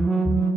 Mm-hmm.